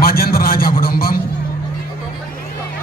மஜேந்திரராஜா குடும்பம்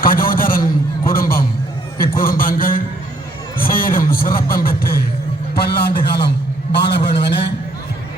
கஜோதரன் குடும்பம். இக்குடும்பங்கள் சீரும் சிறப்பம் பெற்று பல்லாண்டு காலம் வாழ வேண்டுமென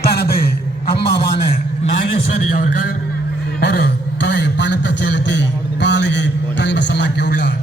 தனது அம்மாவான நாகேஸ்வரி அவர்கள் ஒரு தொகை பணத்தை செலுத்தி பாலையை தன்வசமாக்கியுள்ளார்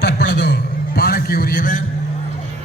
தற்பொழுது பாலைக்கு உரியவர்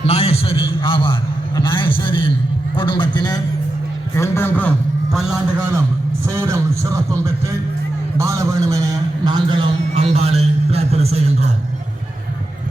நாகேஸ்வரி ஆவார். நாகேஸ்வரியின் குடும்பத்தினர் என்றென்றும் பல்லாண்டு காலம் சீரும் சிறப்பும் பெற்று வாழ வேண்டும் என நாங்களும் அன்பாலே பிரார்த்தனை செய்கின்றோம்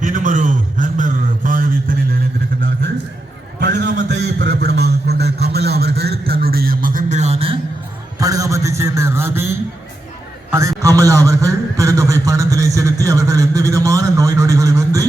இன்னும் ஒரு நண்பர் பாழவித்தனில் இணைந்திருக்கிறார்கள் பழுகாமத்தை பிறப்பிடமாக கொண்ட கமலா அவர்கள் தன்னுடைய மகன்களான பழுகாமத்தைச் சேர்ந்த ரவி அதே கமலா அவர்கள் பெருந்தொகை பணத்தினை செலுத்தி அவர்கள் எந்த விதமான நோய் நொடிகளும் இன்றி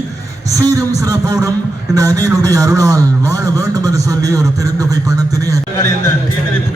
சீரும் சிறப்போடும் இந்த அணியினுடைய அருளால் வாழ வேண்டும் என்று சொல்லி ஒரு பெருந்தொகை பணத்தினை இந்த தீவிரிப்பு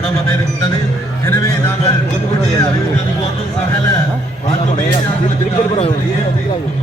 எனவே நாங்கள் முன்கூட்டியே அறிவித்தது போன்று சகல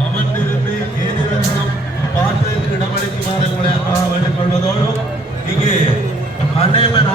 அமர்ந்திருந்து ஏனிவர்களும்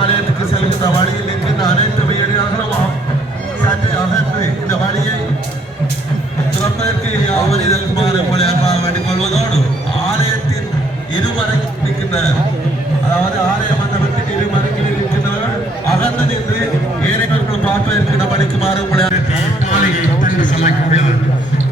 ஆலயத்துக்கு செல்கின்ற வழியில் இருக்கின்ற அனைத்து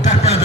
Tapa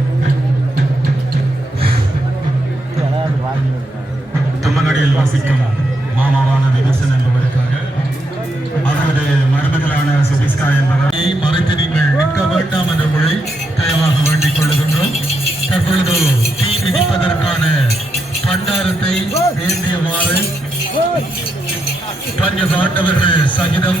மாட்டவர்கள் சகிதம்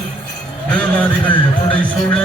தேவாதிகள் புடை சூழ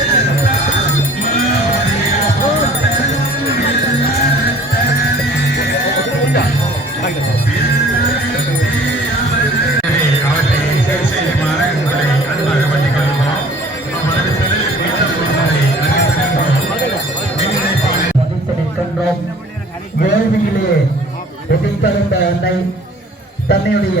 தன்னுடைய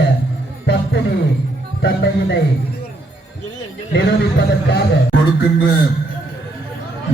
பத்தினி தன்மையினை நிரூபிப்பதற்காக கொடுக்கின்ற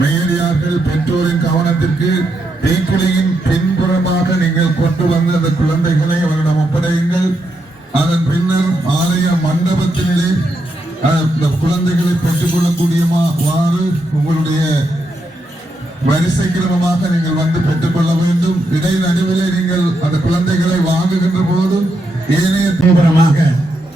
மேயடியார்கள் பெற்றோரின் கவனத்திற்கு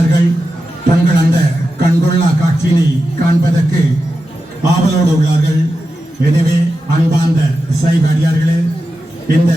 செய்த தங்கள் அந்த கண்கொள்ளா காட்சியினை காண்பதற்கு ஆவலோடு உள்ளார்கள். எனவே அன்பார்ந்த சைவ அடியார்களே இந்த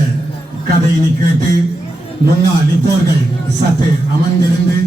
கதையினை கேட்டு முன்னாள் இப்போர்கள் சற்று அமர்ந்திருந்து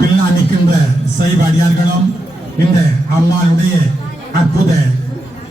பின்னா நிற்கின்ற சைவ அடியார்களும் இந்த அம்மாளுடைய அற்புத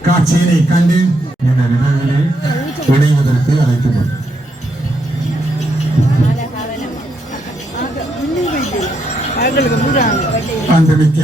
காட்சியினை கண்டு இந்த நிகழ்விலே இணைவதற்கு அழைக்கப்படும் அன்புமிக்க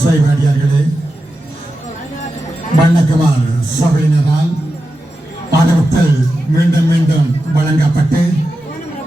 சைவாடியார்களே வண்ணக்குமார் சபையினரால் பாதவத்தல் மீண்டும் மீண்டும் வழங்கப்பட்டு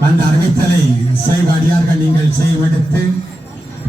அந்த அறிவித்தலை சைவாடியார்கள் நீங்கள் செய்வெடுத்து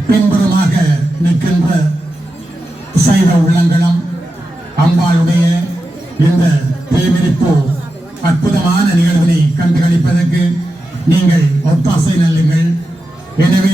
பின்புறமாக நிற்கின்ற சைவ உள்ளங்களும் அம்பாளுடைய இந்த தேமிரிப்பு அற்புதமான நிகழ்வினை கண்டுகளிப்பதற்கு நீங்கள் ஒத்தாசை நல்லுங்கள். எனவே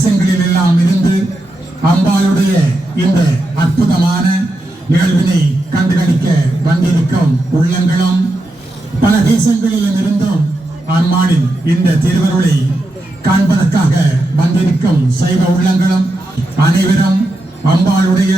தேசங்களில் எல்லாம் இருந்து அம்பாளுடைய இந்த அற்புதமான நிகழ்வினை கண்டுகளிக்க வந்திருக்கும் உள்ளங்களும் பல தேசங்களிலும் இருந்தும் அம்மாளின் இந்த திருவருளை காண்பதற்காக வந்திருக்கும் சைவ உள்ளங்களும் அனைவரும் அம்பாளுடைய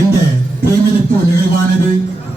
இந்த தேமிதிப்பு நிகழ்வானது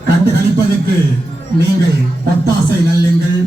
கண்டுகளிப்பதற்கு நீங்கள் ஒத்தாசை நல்லுங்கள்.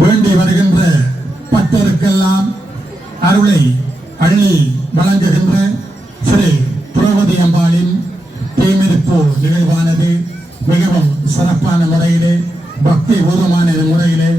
வேண்டி வருகின்ற எல்லாம் அருளை அள்ளி வழங்குகின்ற ஸ்ரீ திரௌபதி அம்பாளின் தேமிருப்பு நிகழ்வானது மிகவும் சிறப்பான முறையிலே பக்தி பூர்வமான முறையிலே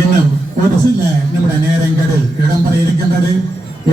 இன்னும் ஒரு சில நிமிட நேரங்களில் இடம்பெற இருக்கின்றது.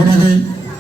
எனவே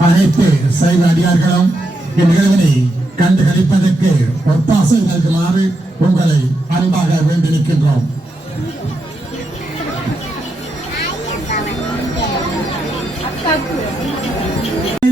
அனைத்து சைவ அடியார்களும் இந்நிகழ்வினை கண்டு களிப்பதற்கு ஒத்தாசை நல்குமாறு உங்களை அன்பாக வேண்டி நிற்கின்றோம்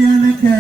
எனக்கு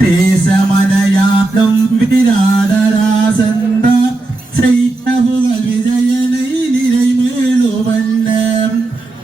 தேசமனையாக்கும் விராடராசந்த செய்த புகழ் விஜயனை நிறை மேலுவண்ண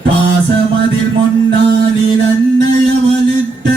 பாசமதில் முன்னாளில் அன்னையவளிட்ட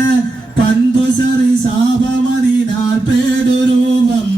பண்பு சரி சாபமதினால் பேடுருவம்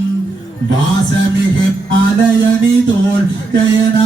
வாசமிகு மலையணி தோல் ஜயன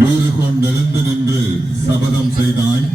வீறுகொண்டெழுந்து நின்று சபதம் செய்தாய்.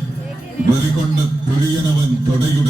வெறி கொண்ட துரியனவன் தொடையும்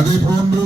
அதே போன்று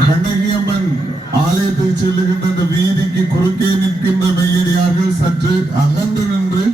கண்ணகியம்மன் ஆலயத்துக்கு செல்லுகின்ற இந்த வீதிக்கு குறுக்கே நிற்கின்ற மெய்யடியார்கள் சற்று அகன்று நின்று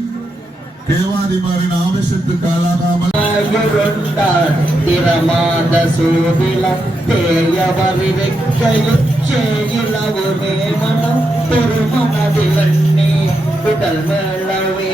தேவாதிமாரின் ஆவேசத்துக்கு ஆளாகாமல் திறமாத சூதிலம் தேயவரிவைக்கையுச்சேயிலவுமே மனம் பெருமனதிலண்ணே உடல் மேளவே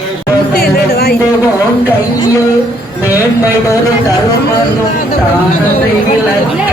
கையில் மேன்மைதொரு தருமரும் தானத்தை விளக்க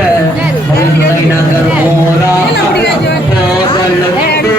உண்மை நகர் போரா போதலுக்கு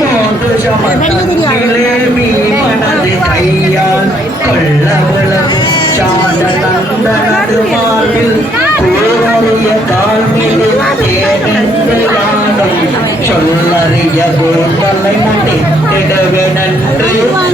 போது சமத்திலே மீ மனதை கையால் கொள்ளவளம் சாந்த நந்த நடுமாவில்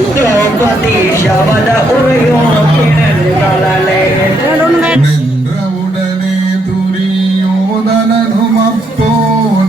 திரௌபதி சபத உரையோக்கினன்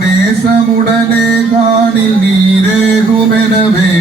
தேசமுடனே காணில் நீரேகுமெனவே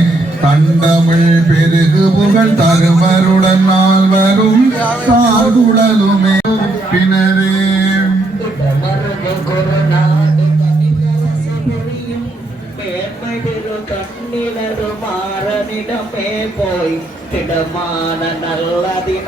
தண்டமிழ் பெருகு புகழ் தருமருடன் நாள் வரும் தாகுடலும்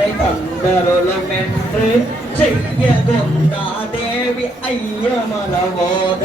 நன்மை தந்தருளும் என்று செய்ய கொண்டா தேவி ஐயமனவோத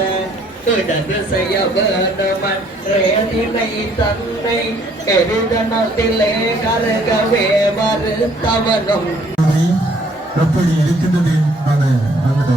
இடது செய்ய வேண்டுமன்றேதினை தன்னை எரிதனத்திலே கருகவே மறுத்தவனும் எப்படி இருக்கின்றது அந்த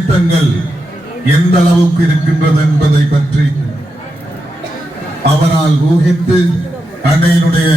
திட்டங்கள் எந்த அளவுக்கு இருக்கின்றது என்பதை பற்றி அவரால் ஊகித்து அன்னையினுடைய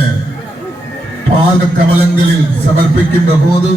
பாத கமலங்களில் சமர்ப்பிக்கின்ற போது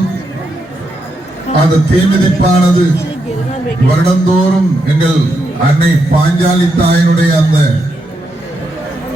அந்த தீமிதிப்பானது வருடந்தோறும் எங்கள் அன்னை பாஞ்சாலி தாயினுடைய அந்த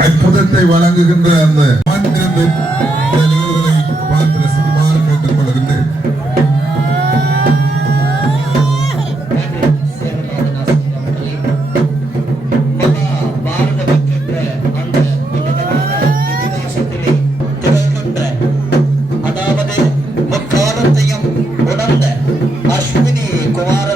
அற்புதத்தை வழங்குகின்ற அந்த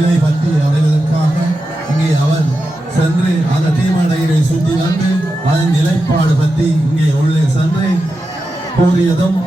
நிலை பற்றி அறிவதற்காக இங்கே அவர் சென்று அந்த தீமடைகளை சுற்றி வந்து அதன் நிலைப்பாடு பற்றி இங்கே உள்ளே சென்று கூறியதும்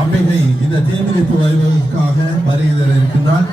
அம்பிகை இந்த தீர்மானிப்பு வருவதற்காக வருகிறார் இருக்கின்றார்.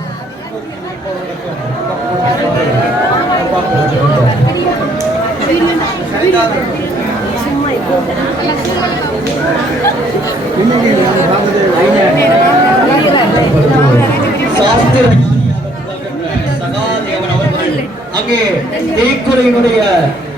சும்மா அங்கே தீக்குறையினுடைய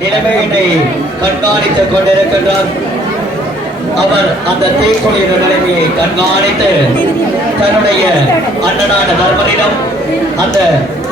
நிலைமையினை கண்காணித்துக் கொண்டிருக்கின்றார். அவர் அந்த தீக்குறையின நிலைமையை கண்காணித்து தன்னுடைய அண்ணனான தர்மனிடம் அந்த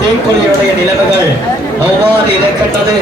தீக்குழியுடைய நிலைமைகள் எவ்வாறு இருக்கின்றது.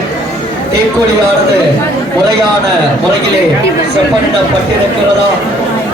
தீக்குழியானது முறையான முறையிலே செப்பனிடப்பட்டிருக்கிறதா?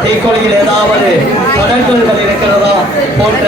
தீக்குழியில் ஏதாவது கடற்கொள்கள் இருக்கிறதா? போன்ற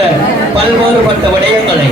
பல்வேறுபட்ட விடயங்களை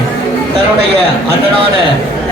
தன்னுடைய அண்ணனான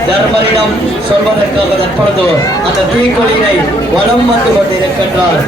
தர்மரிடம் சொல்வதற்காக தற்பொழுது அந்த தீக்கொலியினை வளம் வந்து கொண்டிருக்கின்றார்.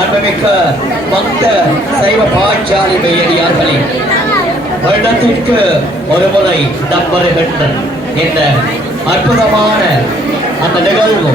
அன்புமிக்க பக்த சைவ பாஞ்சாலி மெய்யடியார்களே வருடத்திற்கு ஒரு முறை நம்பருகின்ற என்ற அற்புதமான அந்த நிகழ்வு.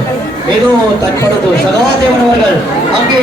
ஏதோ தற்பொழுது சகாதேவன் அவர்கள் அங்கே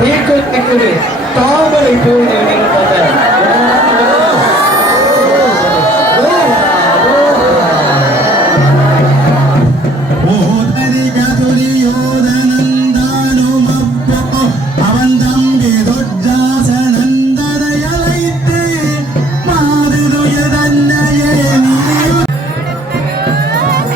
தீக்கொலிக்கு தாமரை போது இருந்தது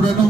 natural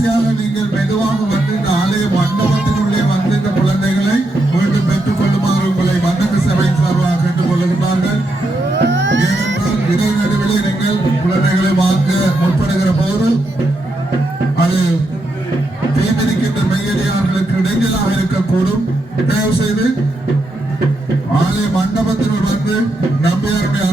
கடைசியாக நீங்கள் மெதுவாக வந்து இந்த ஆலயம்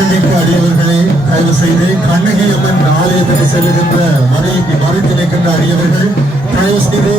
திருநிதிக்கு அடியவர்களே தயவு செய்து கண்ணகி அம்மன் ஆலயத்திற்கு செல்லுகின்ற மறை மறைத்து நிற்கின்ற அடியவர்கள் தயவு செய்து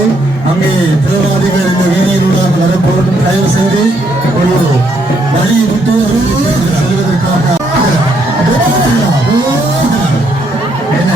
அங்கே தேவாதிகள் இந்த வீதியினூடாக வரப்போடும் தயவு செய்து ஒரு வழியை விட்டு செல்வதற்காக. என்ன?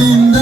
in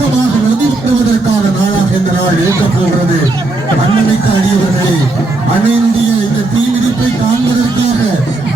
அதிகமாக நொதிப்படுவதற்கான நாளாக இந்த நாள் இருக்கப் போகிறது. அண்ணமைக்கு அடியவர்களே அணையினுடைய இந்த தீமிதிப்பை காண்பதற்காக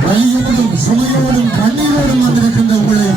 வலியோடும் சுமையோடும் கண்ணீரோடும் வந்திருக்கின்ற உங்களை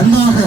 அன்பாக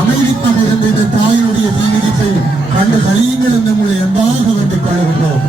அமைதிப்பாக இருந்த இந்த தாயினுடைய தீமிதிப்பை கண்டு கழியுங்கள் என்று உங்களை அன்பாக வேண்டிக் கொள்கின்றோம்.